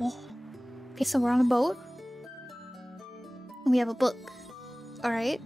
Okay, so we're on a boat. We have a book. Alright.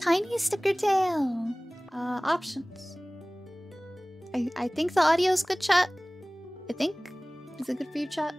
Tiny Sticker Tale. Uh, options. I, I think the audio is good, chat. I think. Is it good for you, chat?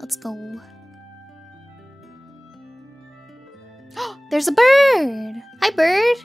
Let's go. There's a bird! Hi, bird!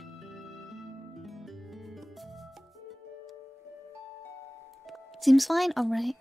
Seems fine? Alright.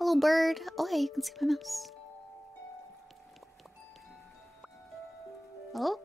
Hello, bird. Oh, hey, you can see my mouse. Oh?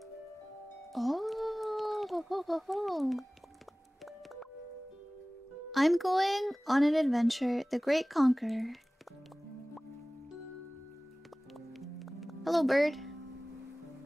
Oh, ho, ho, ho. I'm going on an adventure, the Great Conqueror. Hello, bird.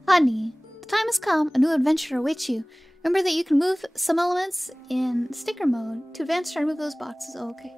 Honey, time has come. A new adventure awaits you. Remember that you can move some elements in sticker mode. To advance, try to move those boxes. Oh, okay.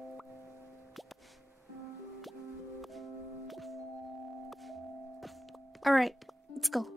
Alright, let's go.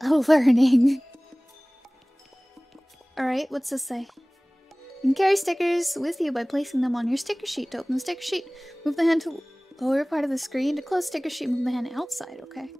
Learning. Alright, what's this say? You can carry stickers with you by placing them on your sticker sheet. To open the sticker sheet, move the hand to lower part of the screen. To close sticker sheet, move the hand outside, okay?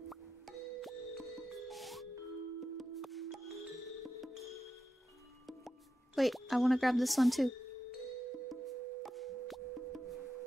Wait, I want to grab this one too.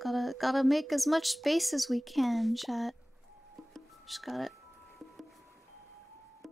Gotta, gotta make as much space as we can, chat. Just got it.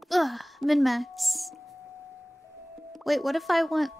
Ugh, min-max. Wait, what if I want...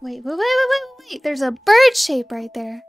Wait, wait, wait, wait, wait, wait! There's a bird shape right there.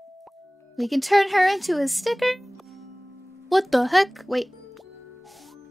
We can turn her into a sticker? What the heck? Wait.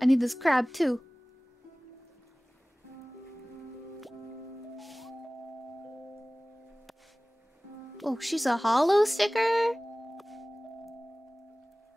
I need this crab too. Oh, she's a hollow sticker?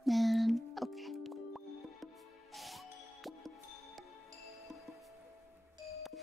Man, okay.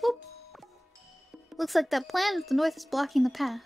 Boop. Looks like that plant at the north is blocking the path.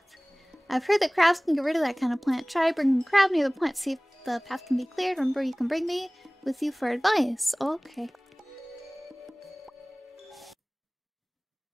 I've heard that crabs can get rid of that kind of plant. Try bringing a crab near the plant, see if the path can be cleared. Remember, you can bring me with you for advice. Okay.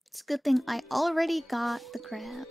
It's a good thing I already got the crab.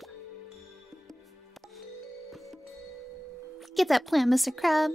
Get that plant, Mr. Crab.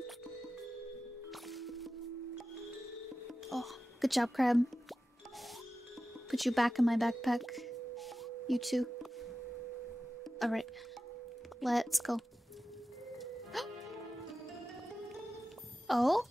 Oh, good job, Crab. Put you back in my backpack. You too. Alright. Let's go. oh?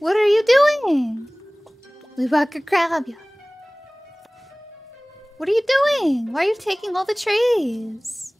What are you doing? We back a crab, yeah. What are you doing? Why are you taking all the trees?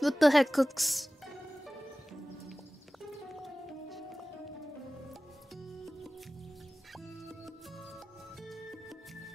What the heck, cooks?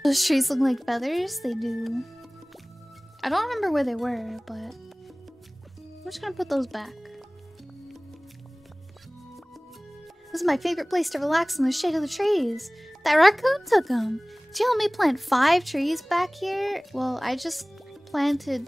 Those trees look like feathers? They do. I don't remember where they were, but... I'm just gonna put those back. This is my favorite place to relax in the shade of the trees. That raccoon took them. Did you help me plant five trees back here? Well, I just planted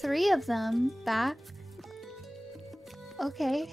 three of them back. Okay.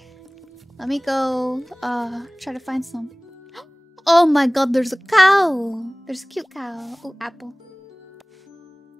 Let me go uh try to find some. Oh my god, there's a cow! There's a cute cow. Oh, apple.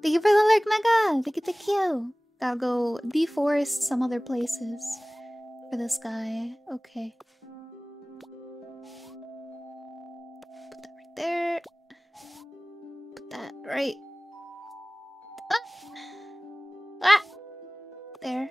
Thank you for the lurk, Mega! Thank you, thank you. Gotta go deforest some other places for this guy. Okay. There. Put that right. Ah! ah! There.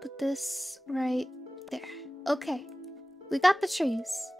Put this right there. Okay. We got the trees.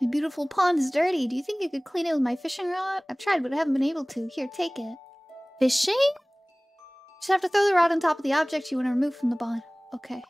My beautiful pond is dirty. Do you think you could clean it with my fishing rod? I've tried, but I haven't been able to. Here, take it. Fishing? Just have to throw the rod on top of the object you want to remove from the pond. Okay.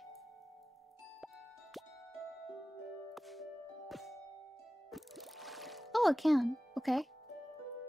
Oh, I can. Okay.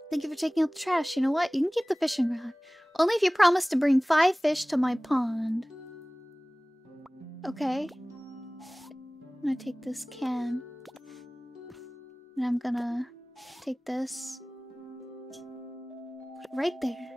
Thank you for taking out the trash. You know what? You can keep the fishing rod. Only if you promise to bring five fish to my pond. Okay. I'm gonna take this can. And I'm gonna take this. Put it right there.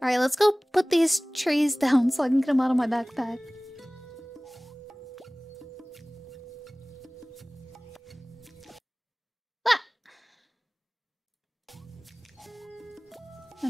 Alright, let's go put these trees down so I can get them out of my backpack.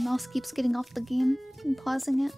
Mouse keeps getting off the game and pausing it.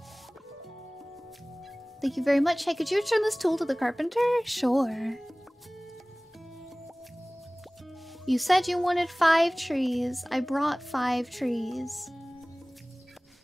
Thank you very much. Hey, could you return this tool to the carpenter? Sure. You said you wanted five trees. I brought five trees.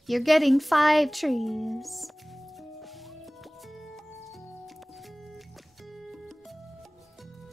You're getting five trees.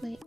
Wait.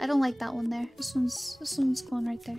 I don't like that one there. This one's this one's going right there.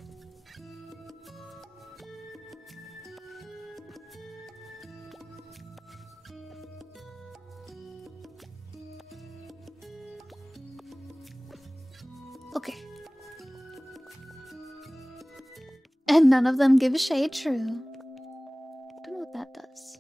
None of them give a shade true. I Don't know what that does.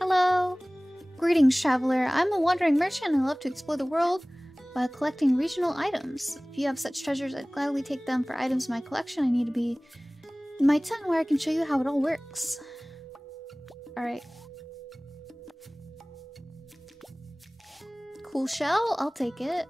Hello. Greetings, traveler. I'm a wandering merchant and I love to explore the world while collecting regional items. If you have such treasures, I'd gladly take them for items in my collection. I need to be in my tent where I can show you how it all works. Alright. Cool shell, I'll take it.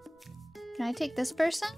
Can I take this person?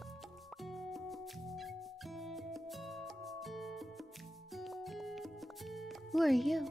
Who are you?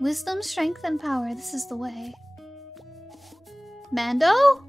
Wisdom, strength, and power. This is the way. Mando?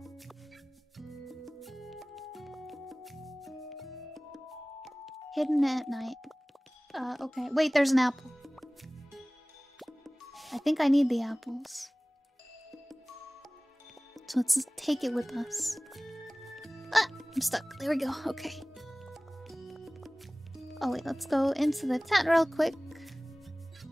Hidden at night. Uh, okay. Wait, there's an apple. I think I need the apples. So let's take it with us. Ah, I'm stuck. There we go. Okay. Oh wait, let's go into the tent real quick.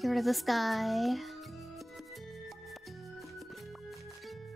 Get rid of this guy.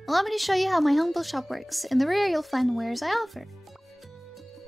Allow me to show you how my humble shop works. In the rear, you'll find the wares I offer.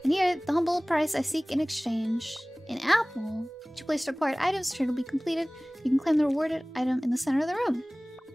And here, the humble price I seek in exchange. In Apple, to place required items, trade will be completed. You can claim the rewarded item in the center of the room.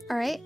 Alright.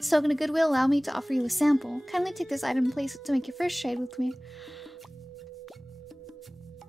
So, Token of Goodwill allow me to offer you a sample. Kindly take this item and place it to make your first trade with me.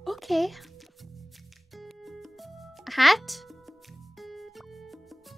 Okay. A hat?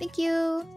Thank you.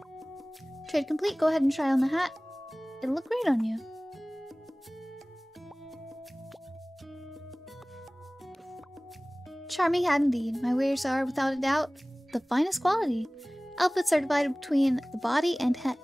Trade complete. Go ahead and try on the hat. It'll look great on you. Charming hat indeed. My wares are, without a doubt, the finest quality. Outfits are divided between the body and head.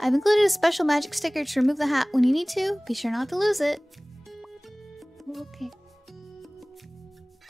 I've included a special magic sticker to remove the hat when you need to. Be sure not to lose it. Okay.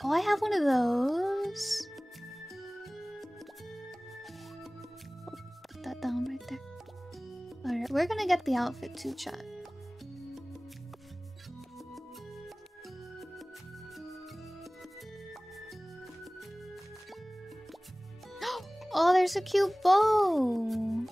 Oh, I have one of those. Down right there. Alright, we're gonna get the outfit too, chat. Oh, there's a cute bow.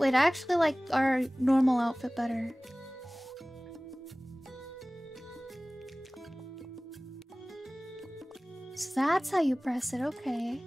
Wait, I actually like our normal outfit better. So that's how you press it, okay.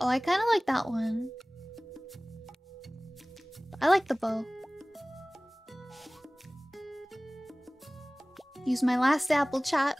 Oh, I kind of like that one. I like the bow. Use my last apple chat.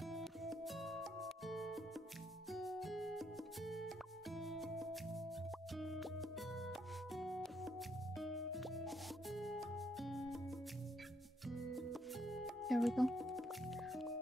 There we go.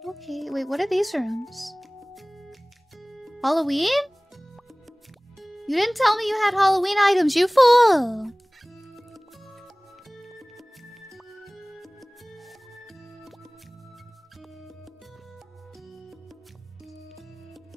Okay, wait, what are these rooms? Halloween? You didn't tell me you had Halloween items, you fool!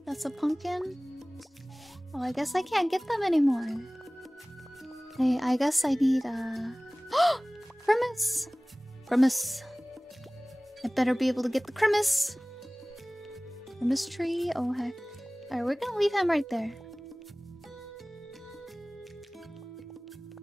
That's a pumpkin? Oh, I guess I can't get them anymore. Hey, I guess I need, uh... Grimace! Grimace. I better be able to get the Grimace. Grimace tree? Oh, heck. Alright, we're gonna leave him right there.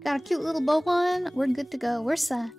Got a cute little bow on. We're good to go. We're set.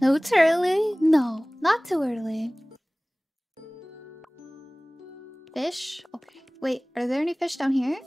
No, too early? No, not too early. Fish? Okay. Wait, are there any fish down here?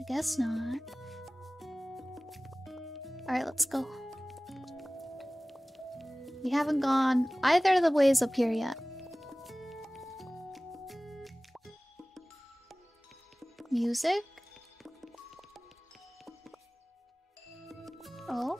I guess not. Alright, let's go. We haven't gone either of the ways up here yet. Music? Oh?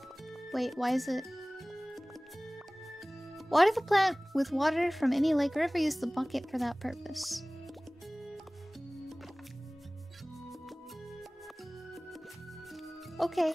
Wait, why is it... Water the plant with water from any lake or river. Use the bucket for that purpose. Okay.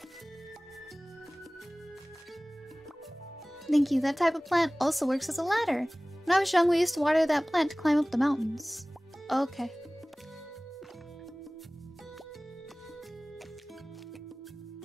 Thank you. That type of plant also works as a ladder. When I was young, we used to water that plant to climb up the mountains. Okay.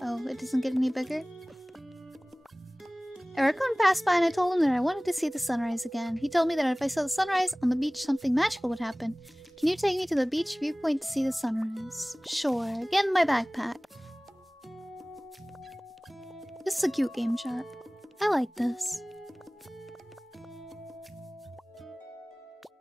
Oh, it doesn't get any bigger? Ericon passed by and I told him that I wanted to see the sunrise again. He told me that if I saw the sunrise on the beach, something magical would happen. Can you take me to the beach viewpoint to see the sunrise? Sure. Get in my backpack. This is a cute game chat. I like this.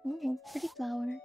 Ooh, pretty flower.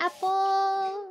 Apple!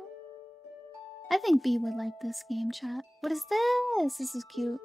I think B would like this game chat. What is this? This is cute.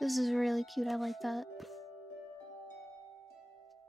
This is really cute. I like that.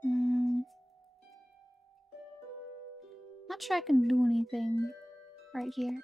Hmm. Not sure I can do anything right here.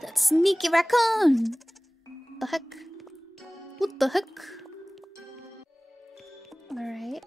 That sneaky raccoon! The heck? What the heck? Alright.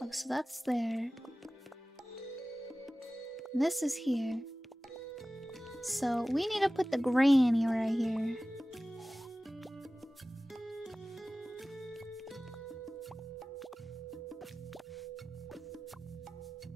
Oh, so that's there. This is here. So we need to put the granny right here.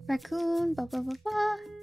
Raccoon, blah blah blah blah.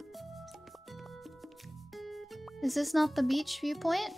Is this not the beach viewpoint?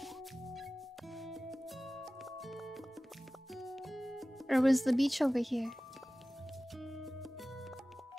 Or was the beach over here?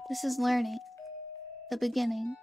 This is learning. The beginning.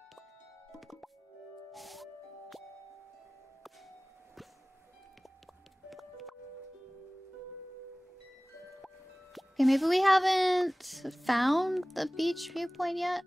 Okay, maybe we haven't found the beach viewpoint yet.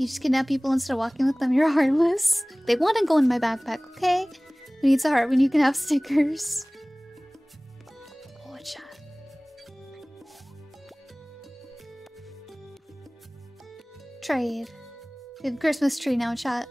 You just kidnap people instead of walking with them. You're heartless. They want to go in my backpack, okay? Who needs a heart when you can have stickers? Oh, chat. Trade. We have Christmas tree now, chat.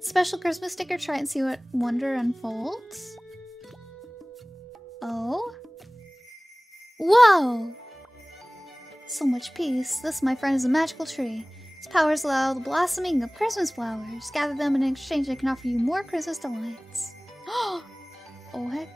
Special Christmas sticker. Try and see what wonder unfolds. Oh. Whoa! So much peace. This, my friend, is a magical tree. Its powers allow the blossoming of Christmas flowers. Gather them in exchange I can offer you more Christmas delights. oh heck.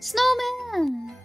Snowman!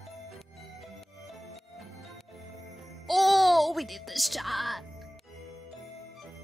Oh, we need this shot.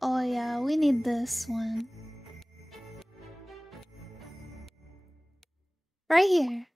Oh yeah, we need this one. Right here.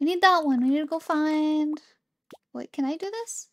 We need that one. We need to go find... Wait, can I do this?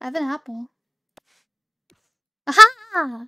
I have an apple. Aha!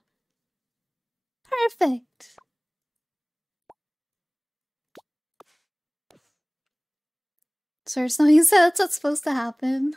Perfect! Sir Snowing said that's what's supposed to happen.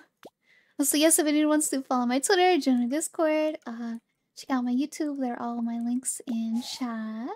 So yes, if anyone wants to follow my Twitter, join my Discord, uh, check out my YouTube. There are all my links in chat.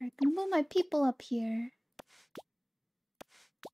I'm gonna move my people up here.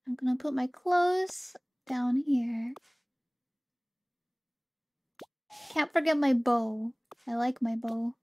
I'm gonna put my clothes down here. Can't forget my bow. I like my bow.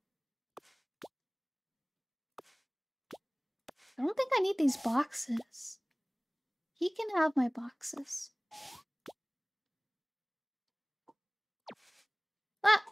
I don't think I need these boxes. He can have my boxes. Ah!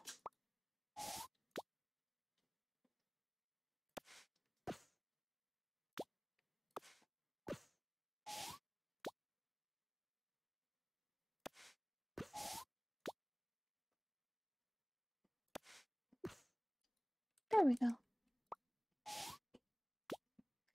There we go.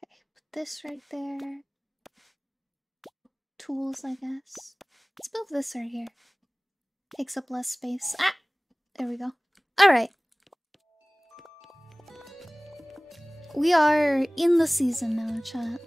Okay, put this right there. Tools, I guess. Let's move this right here. Takes up less space. Ah! There we go. Alright. We are in the season now, chat.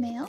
Mail?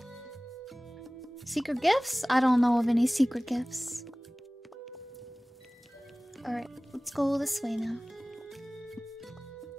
Secret gifts? I don't know of any secret gifts. Alright, let's go this way now.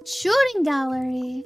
Shooting gallery!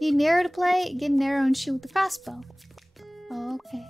Need an arrow to play? Get an arrow and shoot with the crossbow. Oh, okay.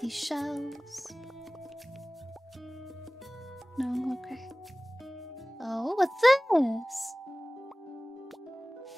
these shells. No, okay. Oh, what's this?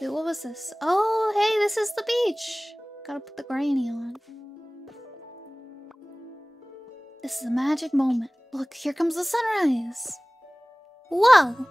Wait, what was this? Oh, hey, this is the beach. Gotta put the granny on. This is a magic moment. Look, here comes the sunrise. Whoa!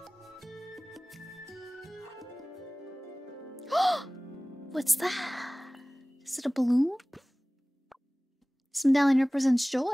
What's that? Is it a balloon? This medallion represents joy.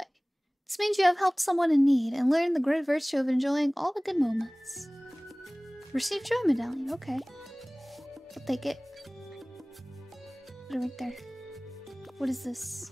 This means you have helped someone in need and learned the great virtue of enjoying all the good moments. Receive joy medallion, okay. I'll take it. Put it right there. What is this?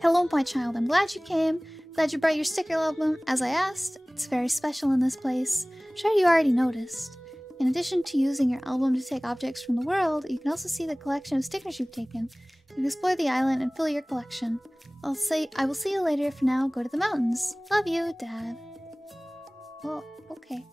Hello, my child. I'm glad you came. Glad you brought your sticker album. As I asked, it's very special in this place. I'm sure you already noticed. In addition to using your album to take objects from the world, you can also see the collection of stickers you've taken. You can explore the island and fill your collection. I'll say I will see you later. For now, go to the mountains. Love you, Dad. Well, okay.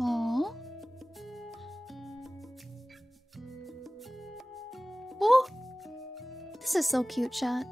Aww. Oh! This is so cute, chat.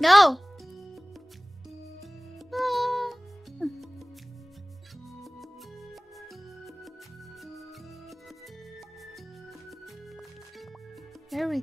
No!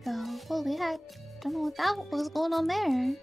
There go. Holy heck. Don't know what that was going on there.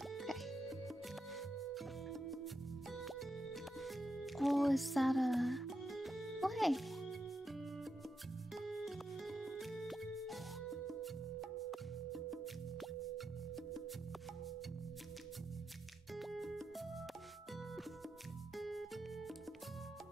Okay. Oh, is that a... Oh, hey.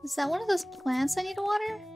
Is that one of those plants I need to water?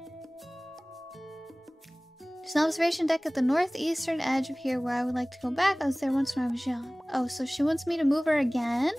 An observation deck at the northeastern edge of here where I would like to go back. I was there once when I was young. Oh, so she wants me to move her again?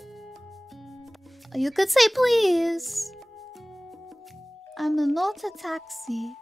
You could say please. I'm not a taxi.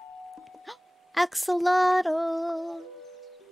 Axolotl.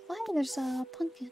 Why? There's a pumpkin.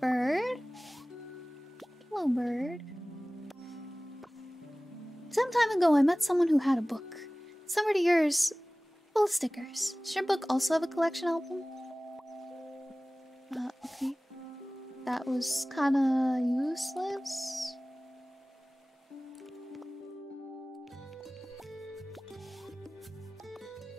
Bird? Hello, bird. Some time ago, I met someone who had a book. Similar to yours, of stickers. Does your book also have a collection album? Uh, okay. That was kinda useless.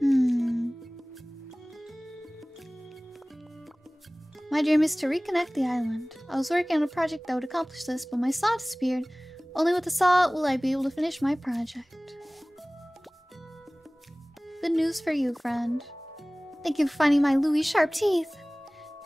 Hmm. My dream is to reconnect the island. I was working on a project that would accomplish this, but my saw disappeared. Only with the saw will I be able to finish my project. Good news for you, friend. Thank you for finding my Louis sharp teeth.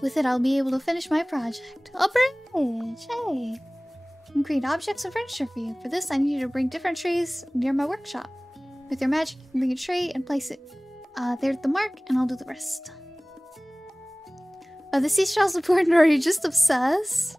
With it, I'll be able to finish my project. A bridge! Hey! I can create objects and furniture for you. For this, I need you to bring different trees near my workshop. With your magic, you can bring a tree and place it uh, there at the mark, and I'll do the rest. Are the seashells important or are you just obsessed?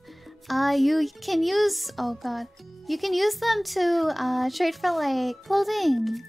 Uh, you can use... Oh god. You can use them to uh, trade for, like, clothing.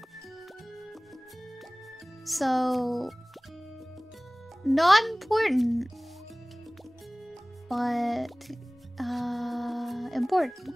So... Not important. But... Uh, important.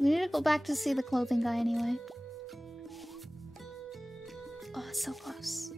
We need to go back to see the clothing guy anyway. So close.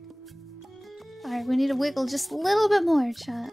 Alright, we need to wiggle just a little bit more, chat.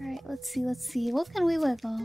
Alright, let's see, let's see. What can we wiggle?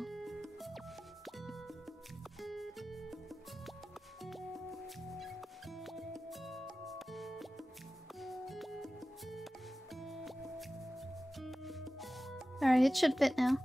Alright, it should fit now.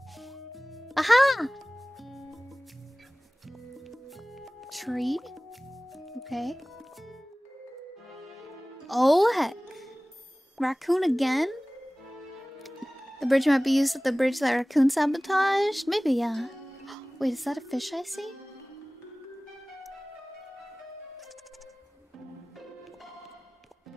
Aha! Tree? Okay. Oh heck. Raccoon again? The bridge might be used at the bridge that raccoon sabotaged? Maybe, yeah. Wait, is that a fish I see?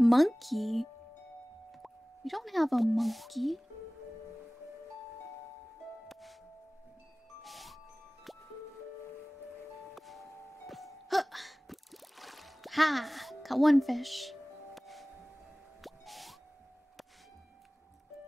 Monkey? We don't have a monkey. Ha! Got one fish.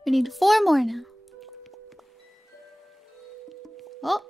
We need four more now. Oh.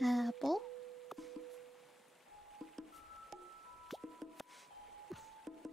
Apple.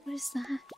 What is that?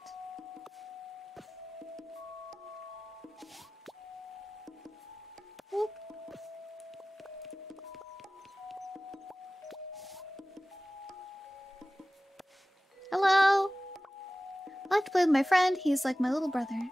My friend. He's like my little brother.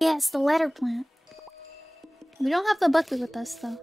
Yes, the ladder plant. We don't have the bucket with us though.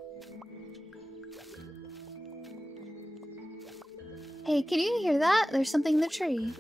Hey, can you hear that? There's something in the tree.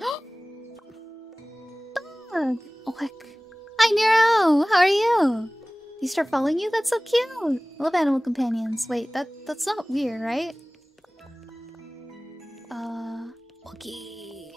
Dog! Oh. Hi Nero! How are you? He start following you? That's so cute! I love animal companions. Wait, that that's not weird, right? Uh okay.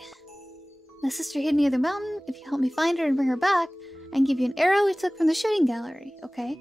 My sister hid near the mountain. If you help me find her and bring her back, I can give you an arrow we took from the shooting gallery, okay?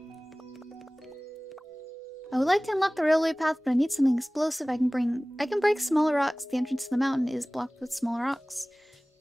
I would like to unlock the railway path, but I need something explosive I can bring. I can break smaller rocks. The entrance to the mountain is blocked with small rocks.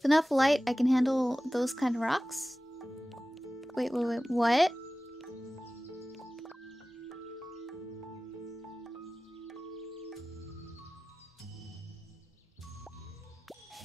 With enough light, I can handle those kind of rocks. Wait, wait, wait, what?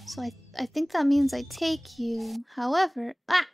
So I, I think that means I take you. However, ah!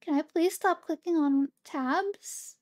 Can I please stop clicking on tabs?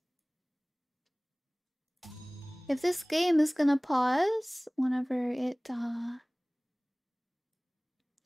If this game is gonna pause whenever it, uh...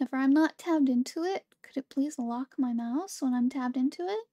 If I'm not tabbed into it, could it please lock my mouse when I'm tabbed into it?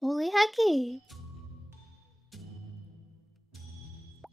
Holy hecky!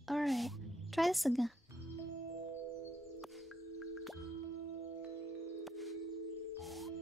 Alright, try this again.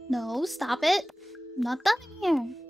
No, stop it! I'm not done here.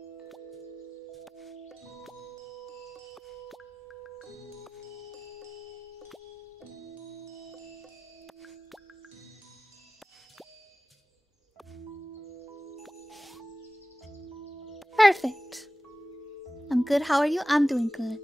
Good. How are you? I'm doing good.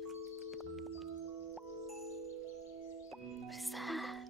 What is that?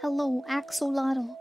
Hello, Axolotl.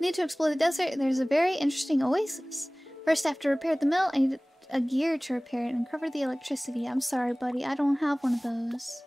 Need to explore the desert. There's a very interesting oasis. First, I have to repair the mill. I need a gear to repair it and cover the electricity. I'm sorry, buddy. I don't have one of those.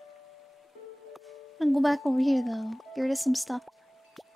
I'm gonna go back over here, though. Get rid of some stuff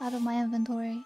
out of my inventory.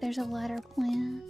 There's a ladder plant.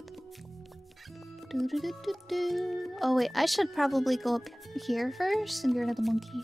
Doo -doo -doo. Oh wait, I should probably go up here first and get rid of the monkey.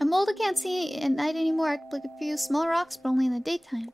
I'm old, I can't see at night anymore. I can pick a few small rocks, but only in the daytime.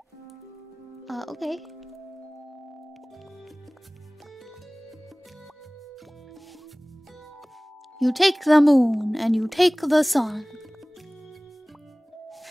Uh, okay. You take the moon and you take the sun.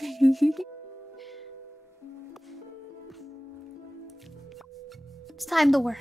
it's time to work.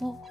Oh.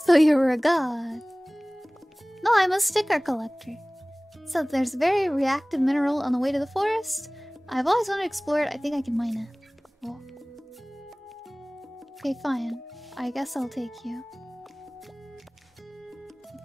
thought you're a god. No, I'm a sticker collector. So there's a very reactive mineral on the way to the forest. I've always wanted to explore it. I think I can mine it. Okay, fine. I guess I'll take you.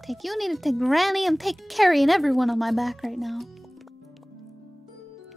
take you. Need to take Granny. I'm take carrying everyone on my back right now.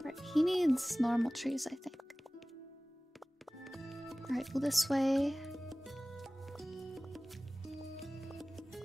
Right, he needs normal trees, I think. Alright, go this way.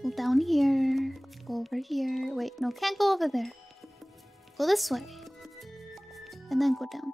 Go down here. Go over here. Wait, no, can't go over there. Go this way. And then go down.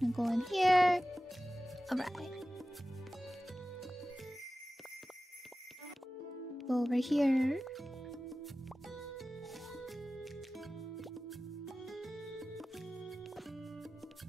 And go in here. Alright. Go over here.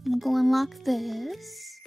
I'm gonna go unlock this.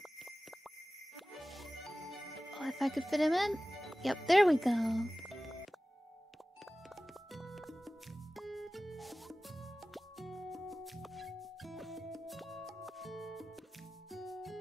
Oh, if I could fit him in? Yep, there we go.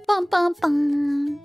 Bum bum bum.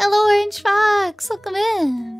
Hello, Orange Fox. Welcome in.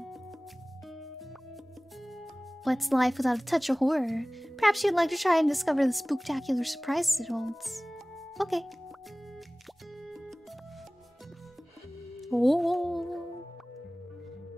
What's life without a touch of horror? Perhaps you'd like to try and discover the spectacular surprises it holds. Okay. Oh.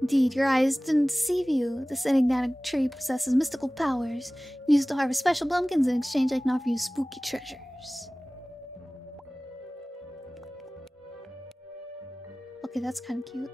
Indeed, your eyes didn't deceive you. This enigmatic tree possesses mystical powers. Used to harvest special pumpkins in exchange, I can offer you spooky treasures. Okay, that's kind of cute.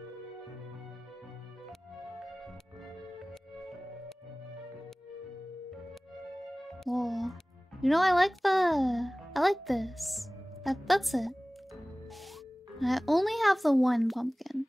You know I like the I like this. That that's it. I only have the one pumpkin.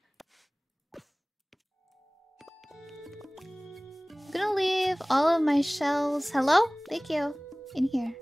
I'm gonna leave all of my shells. Hello? Thank you. In here.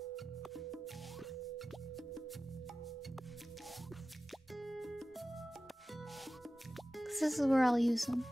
This is where I'll use them.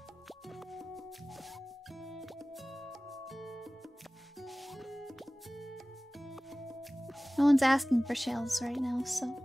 No one's asking for shells right now, so.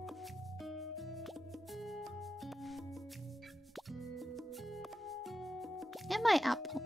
And my apple.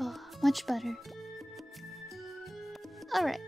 Oh, much better. Alright.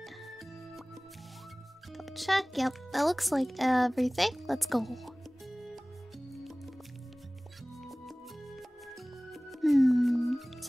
Double check. Yep, that looks like everything. Let's go.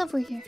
Over here.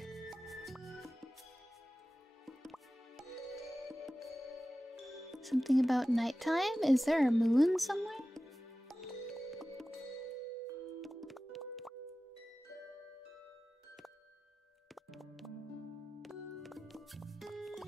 Something about nighttime? Is there a moon somewhere?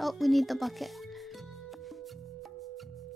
Oh, we need the bucket.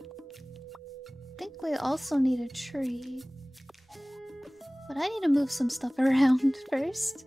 I think we also need a tree. But I need to move some stuff around first.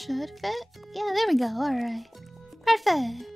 Should fit? Yeah, there we go. Alright. Perfect.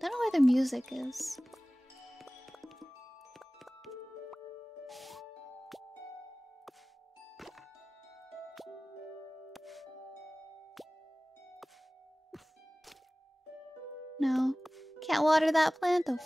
Don't know where the music is. No. Can't water that plant? Okay.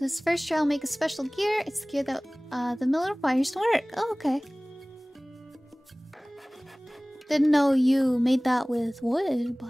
This first try will make a special gear. It's the gear that uh, the mill requires to work. Oh, okay. Didn't know you made that with wood, but...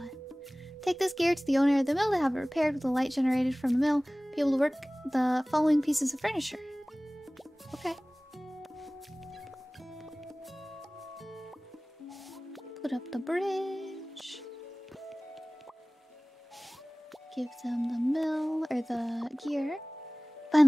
Take this gear to the owner of the mill to have it repaired with the light generated from the mill. Be able to work the following pieces of furniture.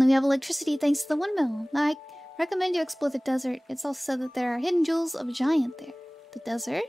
Finally, we have electricity thanks to the windmill. I recommend you explore the desert. It's also said that there are hidden jewels of a giant there. The desert?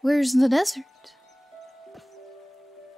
Where's the desert?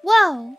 Whoa!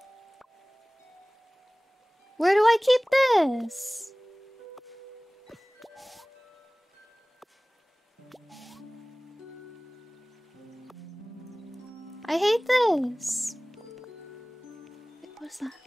Where do I keep this? I hate this! What is that?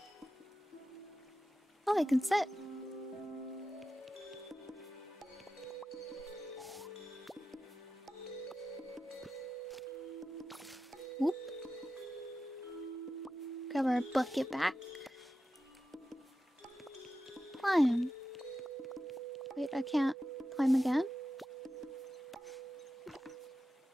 Oh, I can sit. Whoop. Grab our bucket back. Climb. Wait, I can't climb again?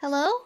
Hello?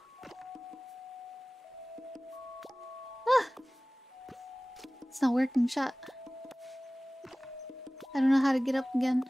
It's not working, shut. I don't know how to get up again.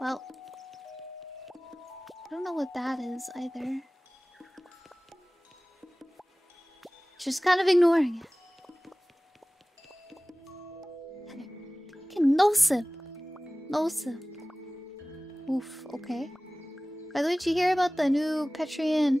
Well, I don't know what that is either. Just kind of ignoring it. Okay, no sip. No sip. Oof, okay. By the way, did you hear about the new Petrian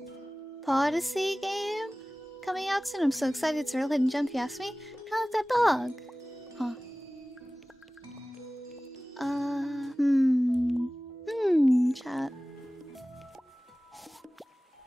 Podyssey game coming out soon? I'm so excited. It's a real hidden gem if you ask me. Like that dog. Huh. Uh, hmm. Hmm, chat.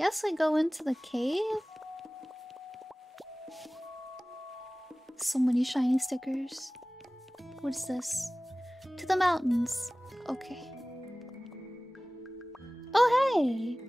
Yes, I go into the cave? So many shiny stickers. What is this? To the mountains. Okay. Oh, hey!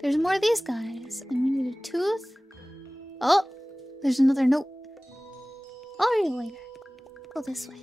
There's more of these guys. And we need a tooth. Oh! There's another note. I'll read it later. Go this way.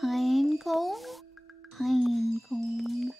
Pine cone? Pine cone.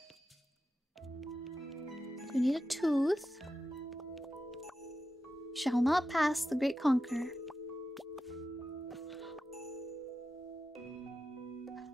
We need a tooth. Shall not pass the Great Conqueror.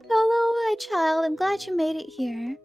Hello, my child. I'm glad you made it here.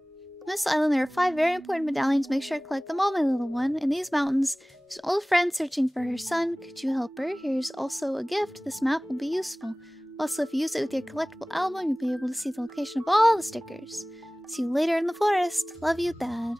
On this island, there are five very important medallions. Make sure I collect them all, my little one. In these mountains, there's an old friend searching for her son. Could you help her? Here's also a gift. This map will be useful. Also, if you use it with your collectible album, you'll be able to see the location of all the stickers. See you later in the forest. Love you, Dad.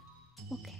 Okay.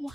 Wow.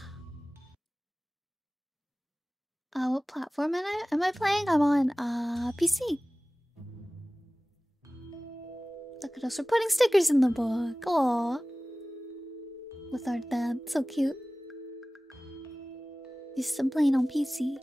Uh, what platform am I, am I playing? I'm on uh, PC. Look at us, we're putting stickers in the book. Aww. With our dad, so cute. He's still playing on PC.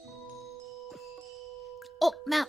Oh, map.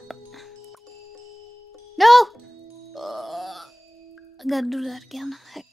No! Uh, I gotta do that again. Heck.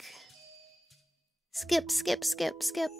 Skip, skip, skip, skip.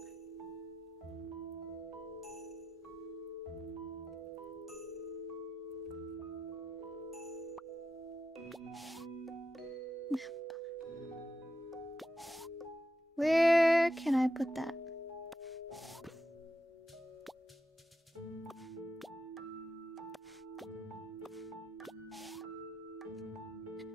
Put that?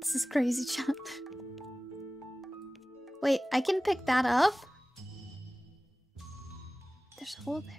This is crazy, chat. Wait, I can pick that up? There's a hole there.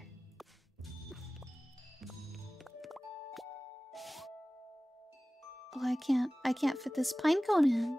Oh, I can't. I can't fit this pine cone in.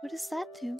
What does that do?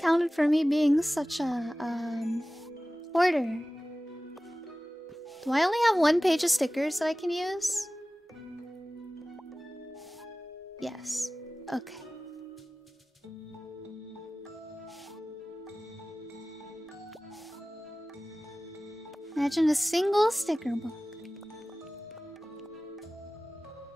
Accounted for me being such a, um, hoarder. Do I only have one page of stickers that I can use? Yes. Okay. Imagine a single sticker book.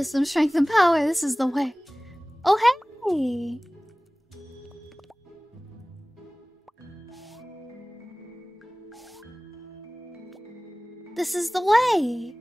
Wisdom, strength, and power. This is the way. Oh, hey! This is the way.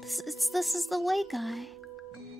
This is this is the way, guy.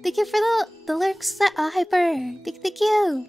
Thank you for the the lurks, uh, hyper. Thank, thank you.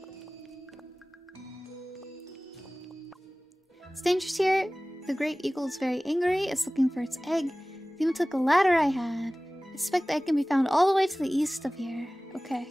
It's dangerous here. The great eagle is very angry. It's looking for its egg. Even took a ladder I had. I suspect the egg can be found all the way to the east of here. Okay.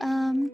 Um.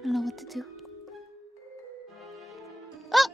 I don't know what to do. Oh!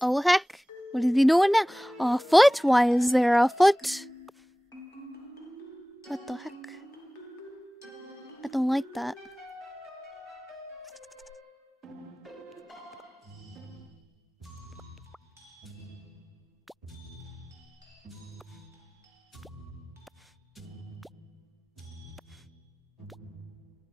Oh heck! What is he doing now? A foot? Why is there a foot? What the heck? I don't like that.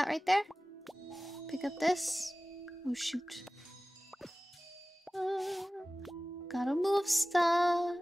That right there? Pick up this. Oh shoot. Uh, gotta move stuff.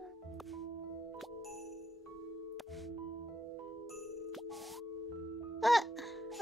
Ah,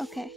okay.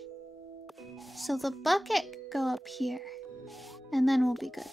So the bucket go up here. And then we'll be good.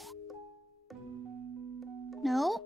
No.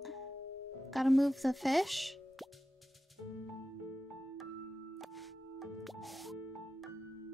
Gotta move the fish.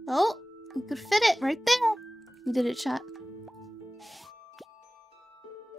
Oh, we could fit it right there. We did it, chat.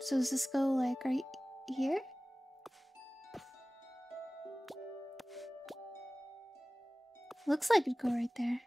So does this go like right here? Looks like it'd go right there.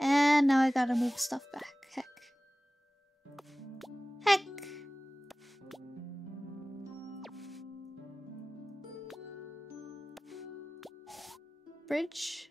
And now I gotta move stuff back. Heck. Heck. Bridge.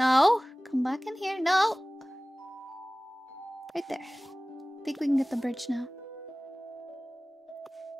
No. Come back in here. No. Right there. I think we can get the bridge now.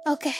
Okay.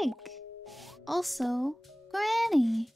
Egg. Also, Granny.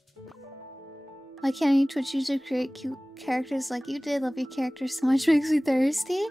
Why can't any Twitch user create cute characters like you did? Love your character so much, makes me thirsty.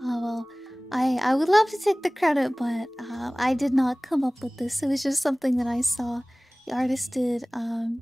Oh well, I I would love to take the credit, but uh, I did not come up with this. It was just something that I saw. The artist did um,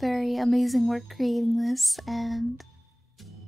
very amazing work creating this, and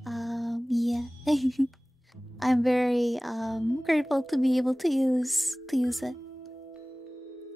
um, yeah, I'm very um, grateful to be able to use to use it.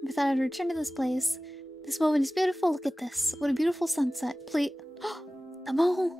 I thought I'd return to this place. This moment is beautiful. Look at this. What a beautiful sunset. Please, the moon.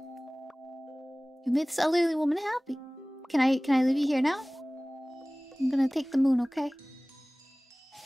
You made this elderly woman happy. Can I can I leave you here now? I'm gonna take the moon, okay?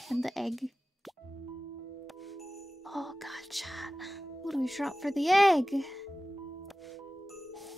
And the egg. Oh god. What do we drop for the egg?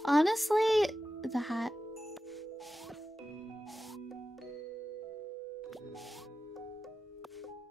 Honestly, the hat.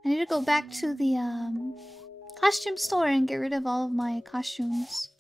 I need to go back to the um costume store and get rid of all of my costumes.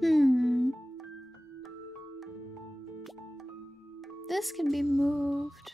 Hmm. This can be moved.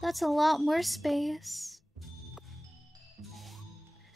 That's a lot more space.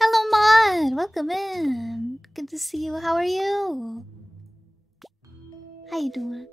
Hello, Mod! Welcome in. Good to see you. How are you? How you doing?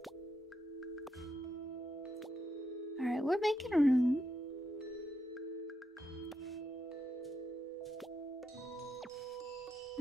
Alright, we're making room.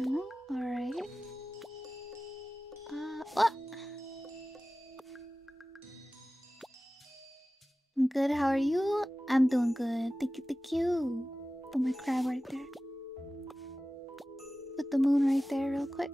Oh, alright. Uh, what? Good, how are you? I'm doing good. Thank you, thank you. Put my crab right there. Put the moon right there real quick.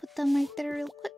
Put them right there real quick.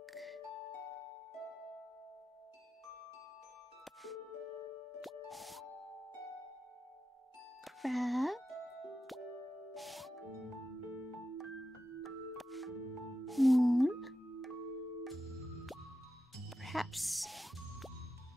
Perhaps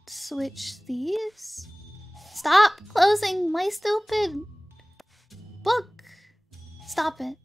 switch these? Stop closing my stupid book. Stop it.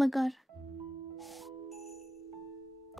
My god.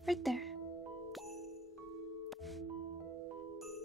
Right there.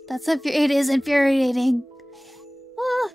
That's if it is infuriating. Ah.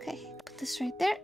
Okay, put this right there.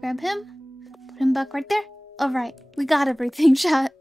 Grab him. Put him back right there. Alright, we got everything shot.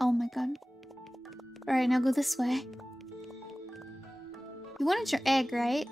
Oh my god. Alright, now go this way. You wanted your egg, right?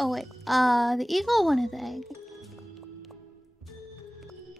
Oh wait, uh, the eagle wanted the egg.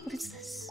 What is this?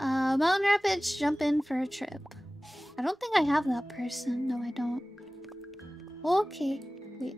Uh, Mountain Rapids, jump in for a trip. I don't think I have that person. No, I don't. Okay, wait.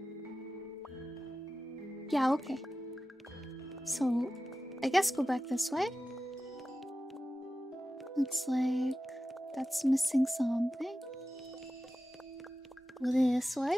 Yeah, okay. So, I guess go back this way. Looks like that's missing something. This way.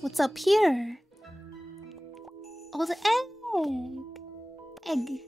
What's up here? Oh, the egg. Egg.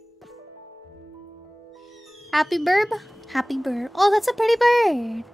Happy bird. Happy bird. Oh, that's a pretty bird.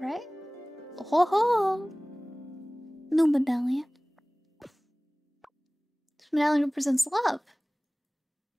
Right? Ho ho. New medallion. This medallion represents love.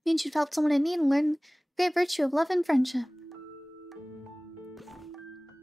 Means you've helped someone in need and learned Great virtue of love and friendship.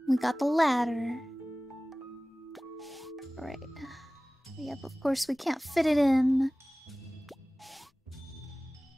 We got the ladder. Right. Yep, of course we can't fit it in.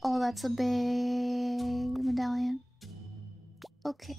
Oh, that's a big medallion. Okay.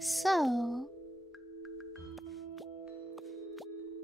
So...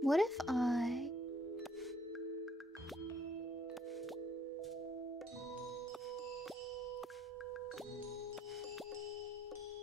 What if I...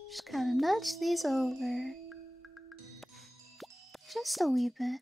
Just kind of nudge these over. Just a wee bit.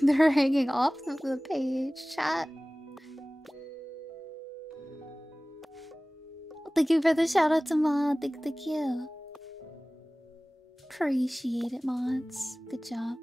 They're hanging off of the page, chat. Thank you for the shout out to Mod. Thank, thank you. Appreciate it, mods. Good job.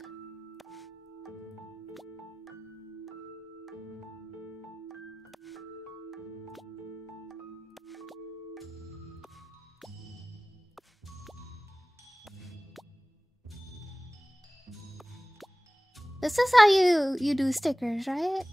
This is how you you do stickers, right?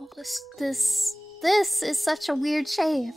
Oh, this this this is such a weird shape.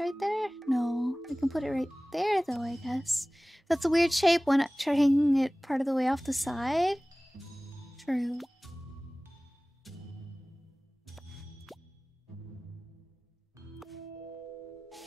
Right there? No. I can put it right there though, I guess. That's a weird shape when I try hanging it part of the way off the side. True.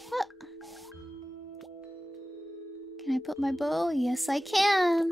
What? Can I put my bow? Yes, I can.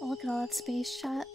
Oh, look at all that space shot.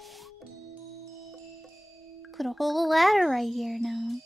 Put a whole ladder right here now.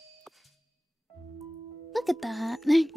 Look at that. I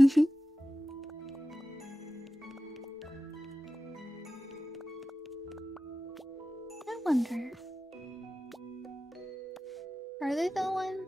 wonder. Are they the one?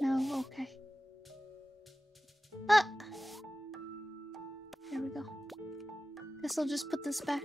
No, okay. Ah! There we go. Guess I'll just put this back.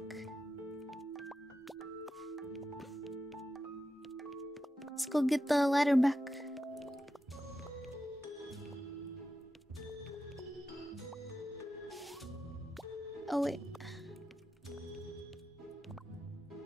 Get the ladder back. Oh wait.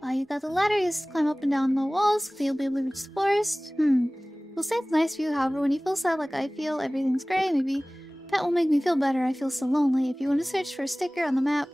Ah, you got the ladder, you just climb up and down the walls, so you'll be able to reach the forest. Hmm. You'll say it's nice view, however, when you feel sad like I feel, everything's gray, maybe pet will make me feel better. I feel so lonely. If you want to search for a sticker on the map,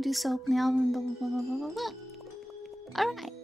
do so. Open the album. Blah blah blah blah blah blah. All right. Uh,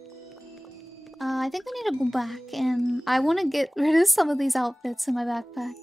I think we need to go back, and I want to get rid of some of these outfits in my backpack.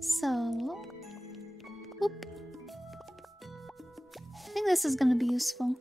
So, whoop. I think this is gonna be useful.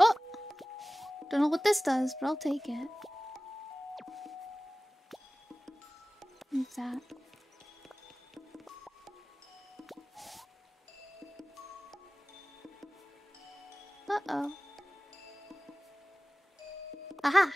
Oh! Don't know what this does, but I'll take it. That? Uh-oh. Aha!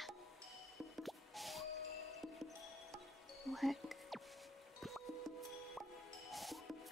Oh heck.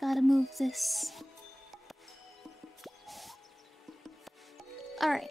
Gotta move this. Alright.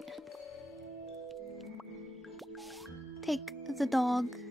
Take the dog.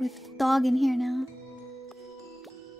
Do the dog in here now?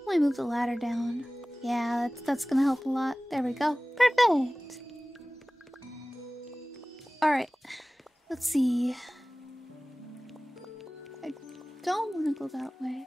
Let me move the ladder down. Yeah, that's, that's gonna help a lot. There we go. Perfect! Alright. Let's see. I don't want to go that way.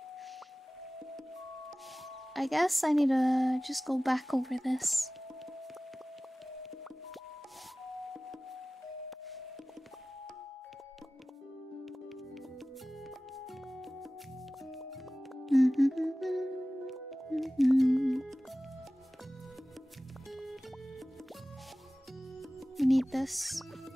I guess I need to just go back over this.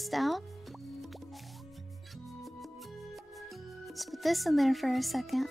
This down. Let's put this in there for a second.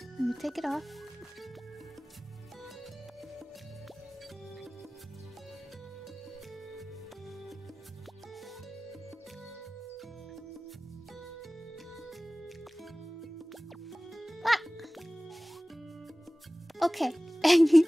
Let me take it off. Ah! Okay.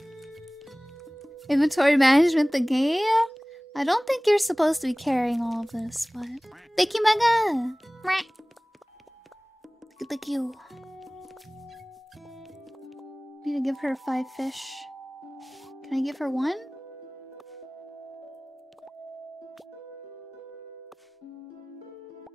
Inventory management, the game? I don't think you're supposed to be carrying all of this, but... Thank you, Mega! Thank you. Need to give her five fish. Can I give her one?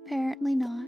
Apparently not.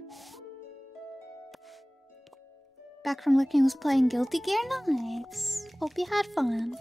Back from looking was playing Guilty Gear? Nice. Hope you had fun.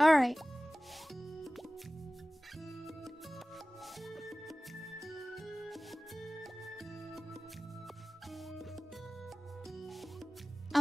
Alright.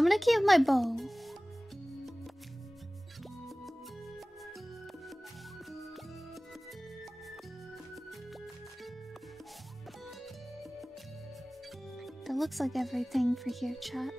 Gonna keep my bow. That looks like everything for here, chat.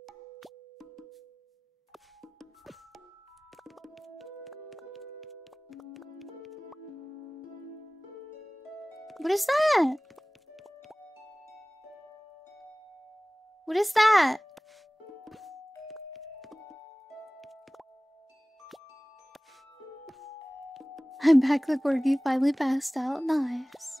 Back. The corgi finally passed out. Nice.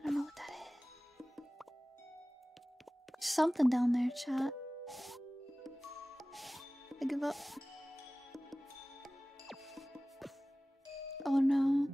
I don't know what that is. There's something down there, chat. I give up. Oh no.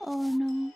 Oh no.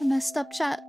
I messed up chat.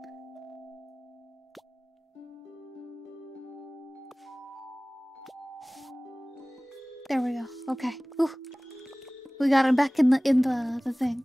We got him back in the in the the thing.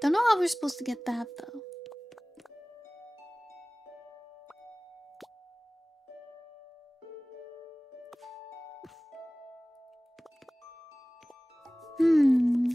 Don't know how we're supposed to get that though. Hmm.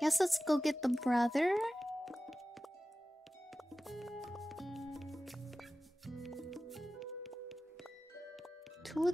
Guess let's go get the brother.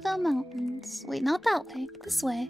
The mountains. Wait, not that way. This way.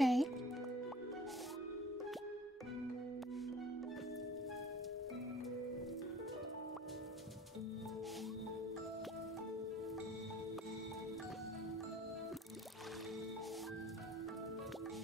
Okay.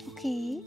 Okay.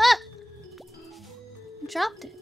Ah! Dropped it.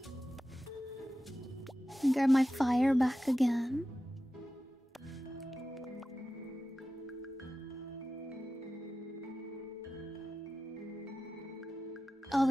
Grab my fire back again.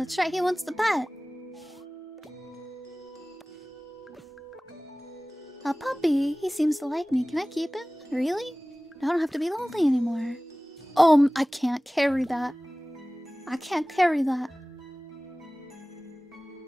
That's right, he wants the pet. A puppy? He seems to like me. Can I keep him? Really? I don't have to be lonely anymore. Oh, I can't carry that. I can't carry that.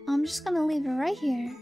I'm just gonna leave it right here.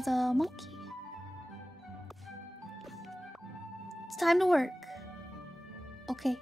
The monkey. It's time to work. Okay.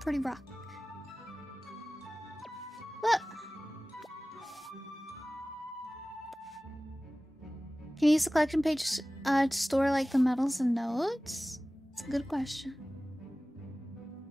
Pretty rock. Look. Can you use the collection page uh, to store like the medals and notes? It's a good question.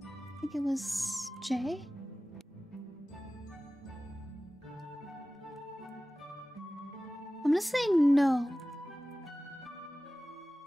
I think it was Jay.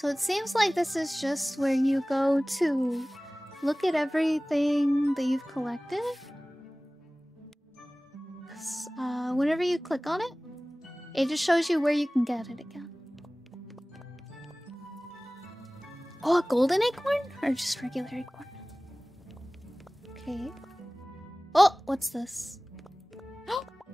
So it seems like this is just where you go to look at everything that you've collected. Uh, whenever you click on it, it just shows you where you can get it again. Oh, a golden acorn? Or just regular acorn? Okay. Oh, what's this? Oh,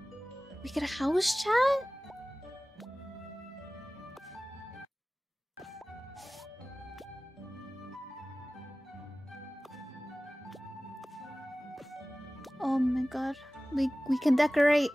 we get a house chat? God. We we can decorate.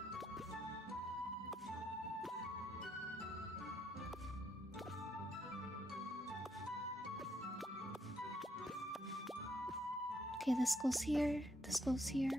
Okay, this goes here. This goes here.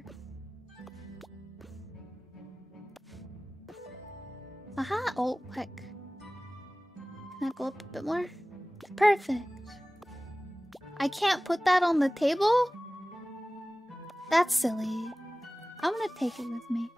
Aha! Oh, heck. Can I go up a bit more? Perfect. I can't put that on the table? That's silly. I'm gonna take it with me.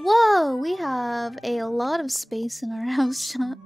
Whoa, we have a lot of space in our house shop.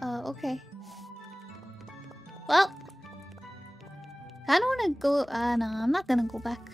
Uh, okay. Well, I don't want to go. Uh, no, I'm not gonna go back.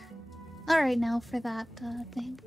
Alright, now for that uh, thing.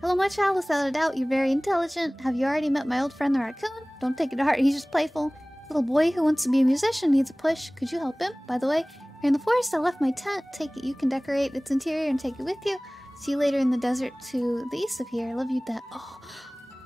Hello, my child. Without a doubt, you're very intelligent. Have you already met my old friend the raccoon? Don't take it to heart. He's just playful. Little boy who wants to be a musician needs a push. Could you help him? By the way, here in the forest, I left my tent. Take it. You can decorate its interior and take it with you. See you later in the desert to the east of here. I love you, Dad. Oh,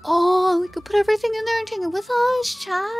oh, we could put everything in there and take it with us, chat.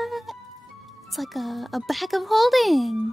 It's like a, a bag of holding.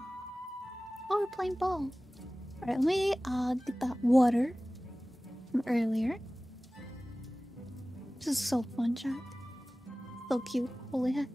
Oh, we're playing ball. Alright, let me uh, get that water from earlier. This is so fun, chat. So cute. Holy heck.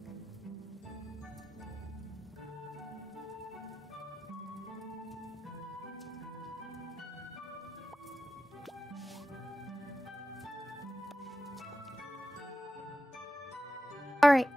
Alright.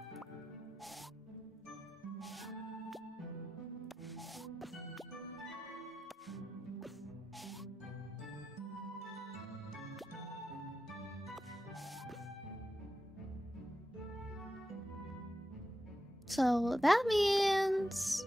So that means...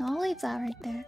I'll leave that right there.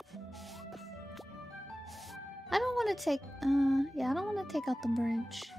I don't want to take... Uh, yeah, I don't want to take out the bridge.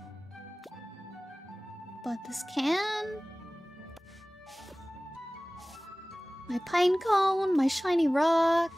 But this can... My pine cone, my shiny rock...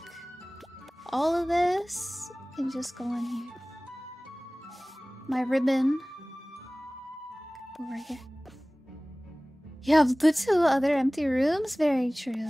All of this can just go in here. My ribbon. Right here. You have the two other empty rooms? Very true.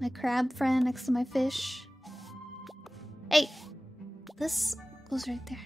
My crab friend next to my fish. Hey! This goes right there.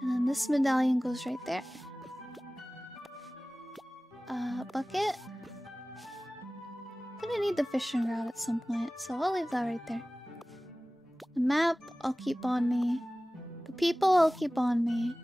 And then this medallion goes right there. Uh, bucket gonna need the fishing rod at some point, so I'll leave that right there. The map, I'll keep on me. The people, I'll keep on me.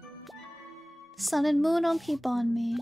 Sun and moon, I'll keep on me.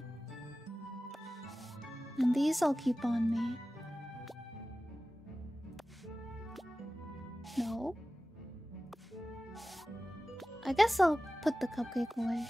And these, I'll keep on me. No. I guess I'll put the cupcake away.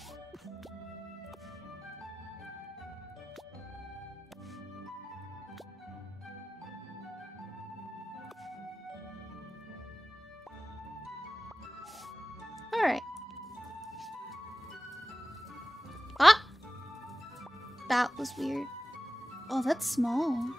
Was weird. Oh, that's small.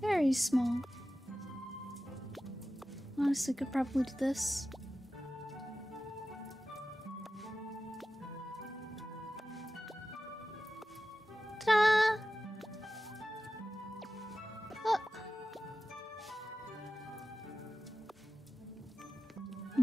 Very small. Honestly, could probably do this.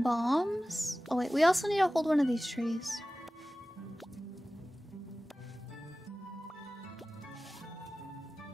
Bombs? Oh wait, we also need to hold one of these trees.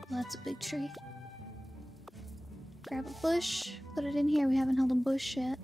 That's a big tree. Grab a bush, put it in here. We haven't held a bush yet.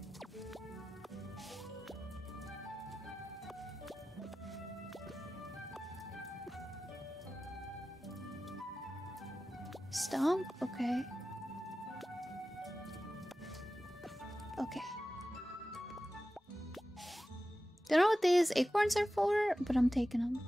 Acorns are for, but I'm taking them.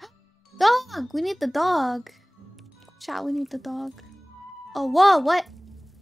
dog! We need the dog. Chat, we need the dog. Oh, whoa, what?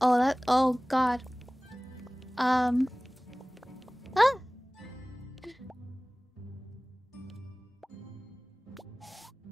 Oh, that. Oh, God. Um. Ah!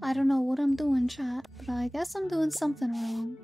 I don't know what I'm doing, chat, but I guess I'm doing something wrong.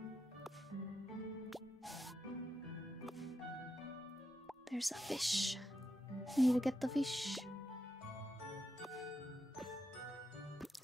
There's a fish. I need to get the fish.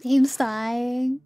Game's dying.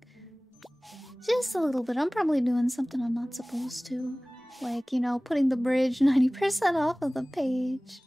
Just a little bit. I'm probably doing something I'm not supposed to. Like, you know, putting the bridge 90% off of the page.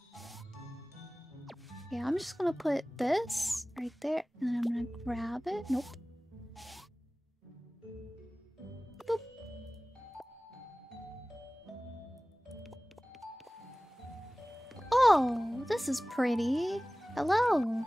Yeah, I'm just gonna put this right there, and then I'm gonna grab it. Nope. Boop. Oh, this is pretty. Hello.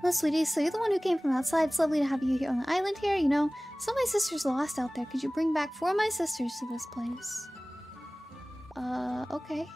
Hello, sweetie. So you're the one who came from outside. It's lovely to have you here on the island here. You know, some of my sisters lost out there. Could you bring back four of my sisters to this place? Uh, okay.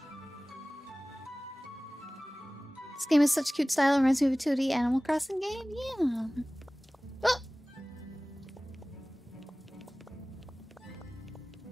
This game is such cute style. It reminds me of a 2D Animal Crossing game. Yeah. Oh!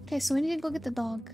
Okay, so we need to go get the dog.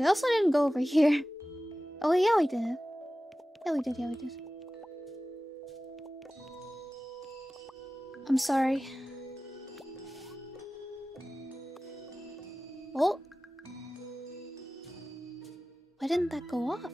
We also didn't go over here. Oh, yeah, we did. Yeah, we did. Yeah, we did. I'm sorry. Oh. Why didn't that go off?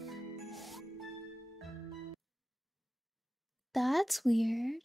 That's weird.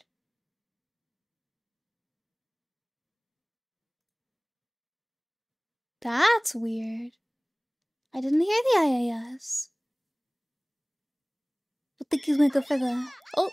That's weird. I didn't hear the IAS. But Mega, for the. Oh!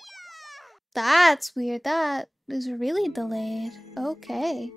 That's weird. That is really delayed. Okay.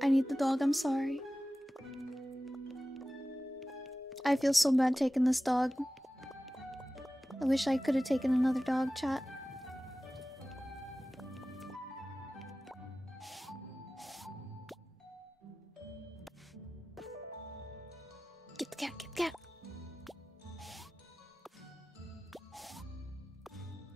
I need the dog, I'm sorry. I feel so bad taking this dog. I wish I could have taken another dog chat.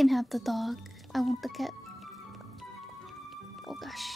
Can have the dog. I want the cat. Oh gosh.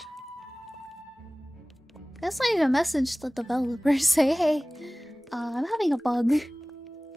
Guess I need a message to the developer. Say, hey, uh, I'm having a bug.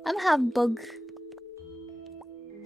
I'm having bug.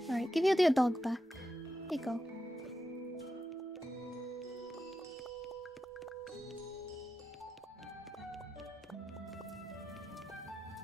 Alright, give you the dog back. Here you go.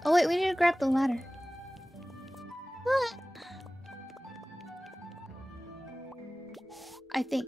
Oh wait, we need to grab the ladder. I think.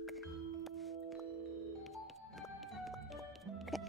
Okay.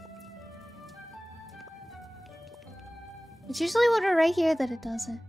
It's usually when we're right here that it doesn't.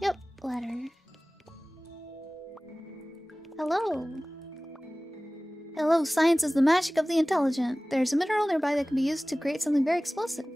Yep, ladder. Hello. Hello, science is the magic of the intelligent. There's a mineral nearby that can be used to create something very explosive.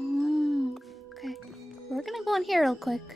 Oh, okay. We're gonna go in here real quick.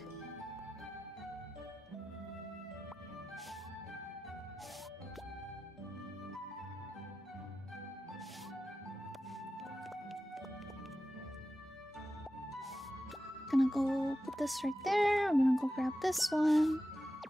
Gonna go put this right there. I'm gonna go grab this one.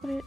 Put it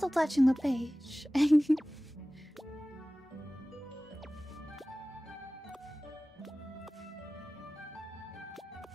still touching the page.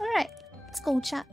alright, let's go chat.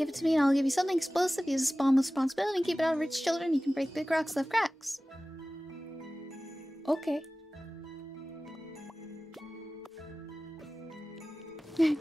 Give it to me and I'll give you something explosive. Use this bomb with responsibility and keep it out of rich children. You can break big rocks, left cracks. Okay.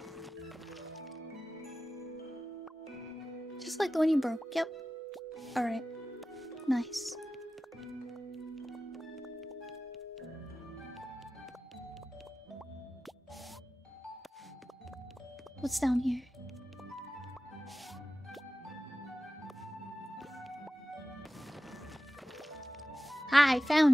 Just like the one you broke. Yep.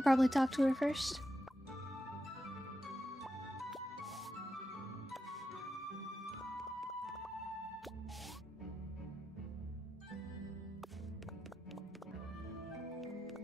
Should probably talk to her first.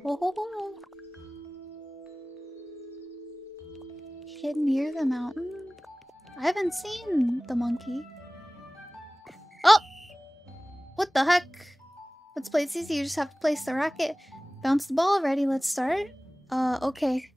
Oh, hid near the mountain. I haven't seen the monkey. Oh, what the heck? Let's play it easy. You just have to place the racket, bounce the ball. Ready? Let's start. Uh, okay.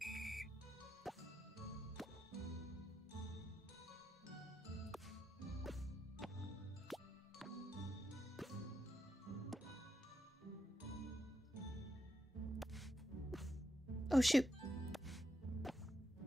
Oh shoot.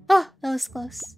Oh, that was close.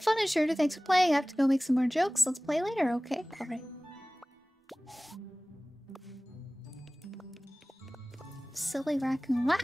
Of fun, and sure, thanks for playing. I have to go make some more jokes. Let's play later, okay? Alright. Silly raccoon. What?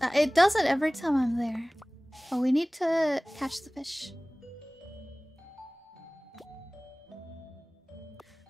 Uh, it does it every time I'm there. Oh, we need to catch the fish.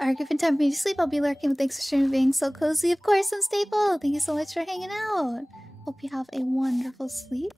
Alright, given time for me to sleep, I'll be lurking. Thanks for streaming being so cozy. Of course, unstable. Thank you so much for hanging out. Hope you have a wonderful sleep.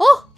Oh!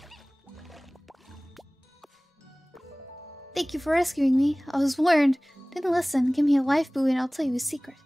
Thank you for rescuing me. I was warned. Didn't listen. Give me a life buoy and I'll tell you a secret.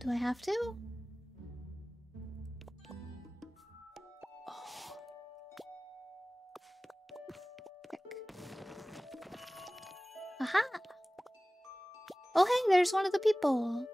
Do I have to? Oh. Aha! Oh hey, there's one of the people.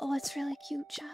Oh, it's really cute, chat.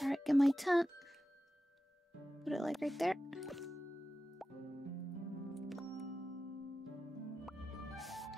Alright, get my tent. Put it like right there.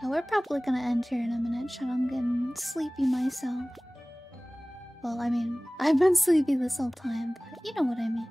Now we're probably gonna end here in a minute, chat. I'm getting sleepy myself. Well, I mean, I've been sleepy this whole time, but you know what I mean.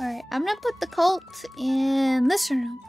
Alright, I'm gonna put the cult in this room.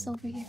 Fairy is over here.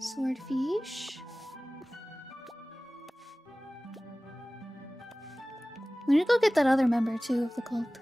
Swordfish. We need to go get that other member too of the cult.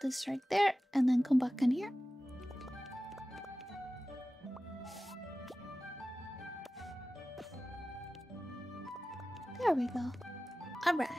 This right there, and then come back in here. There we go. Alright.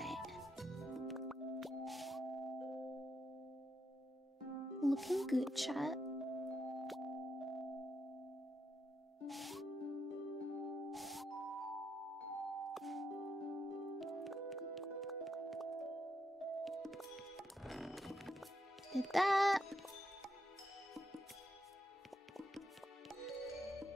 Looking good, chat.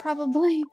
Probably...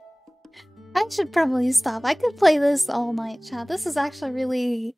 I should probably stop. I could play this all night, chat. This is actually really,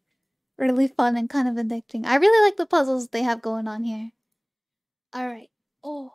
really fun and kind of addicting. I really like the puzzles they have going on here. Alright. Oh.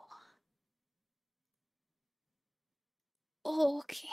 oh. Okay.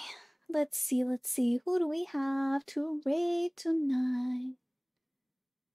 Let's see, let's see. Who do we have to raid tonight?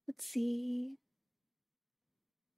Let's see.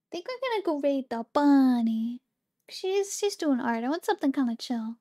I think we're gonna go raid the bunny. She's she's doing art. I want something kind of chill.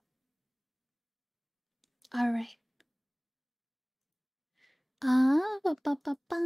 All right. Ah, ba, ba, ba, ba.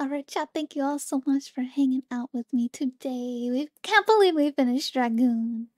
All right, chat. Thank you all so much for hanging out with me today. We can't believe we finished Dragoon.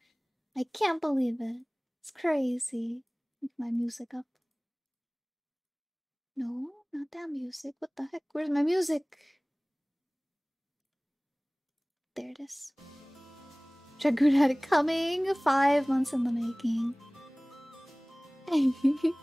I can't believe it. It's crazy. Make my music up. No, not that music. What the heck? Where's my music? There it is. Dragoon had it coming. Five months in the making.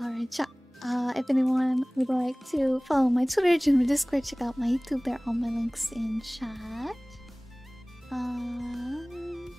Alright, chat. Uh, if anyone would like to follow my Twitter, my Discord, check out my YouTube, there are all my links in chat. Um,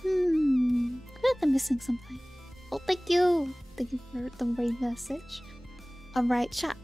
hmm, I feel like I'm missing something. Oh, thank you! Thank you for the brave message. Alright, chat.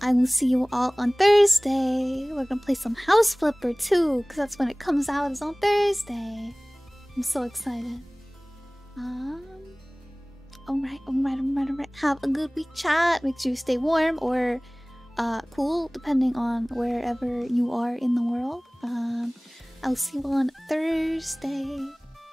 I will see you all on Thursday. We're gonna play some House Flipper too, because that's when it comes out, it's on Thursday. I'm so excited. Um, alright, alright, alright, alright. Have a good week, chat. Make sure you stay warm or uh, cool, depending on wherever you are in the world. Um, I'll see you on Thursday.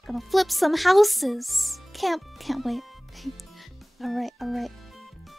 Gonna flip some houses. Can't, can't wait. alright, alright.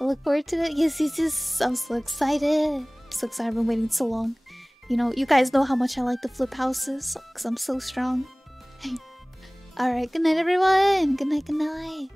I look forward to it. Yes, yes, yes. I'm so excited. I'm so excited. I've been waiting so long. You know, you guys know how much I like to flip houses because I'm so strong. Alright, good night, everyone. Good night, good night.